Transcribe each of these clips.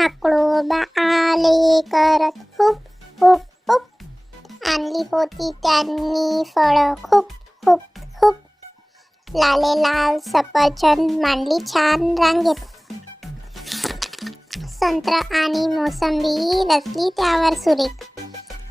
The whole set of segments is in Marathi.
माकडोबा आले करत. हुप हुप हुप. आणली होती त्यांनी फळं. खूप खूप खूप लाले लाल सफरचंद मांडली छान रांगेत. संत्र आणि मोसंबी रचली त्यावर सुरेख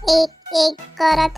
एक एक करत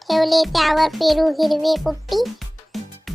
ठेवले त्यावर पेरू हिरवे पोपटी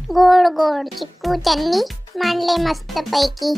गोड गोड चिक्कू त्यांनी मांडले मस्त पैकी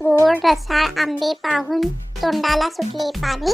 गोड रसाळ आंबे पाहून तोंडाला सुटले पाणी.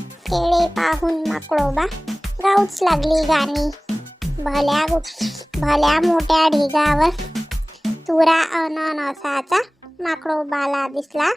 केळे पाहून माकडोबा गाऊच लागली गाणी. भल्या भल्या मोठ्या ढिगावर तुरा अननसाचा माकडोबाला दिसला.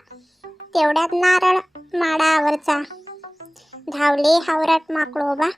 तेवढ्यात नारळ माडावरचा. धावले हावरट माकडोबा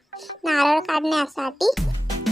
नारळ काढण्यासाठी.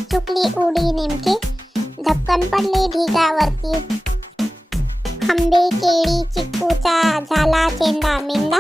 चुकली उडी नेमके. धपकन पडली ढिगावरती. आंबे केळी चिक्कूचा झाला चेंडा मेंदा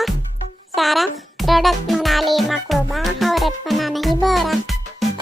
सारा रडत म्हणाले माकडोबा हावरत पणा नाही बरा.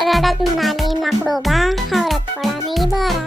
रडत म्हणाले माकडोबा हावरत हावरटपणा नाही बरा.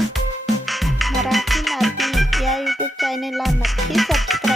मराठी माती या यूट्यूब चॅनेलला नक्की सबस्क्राईब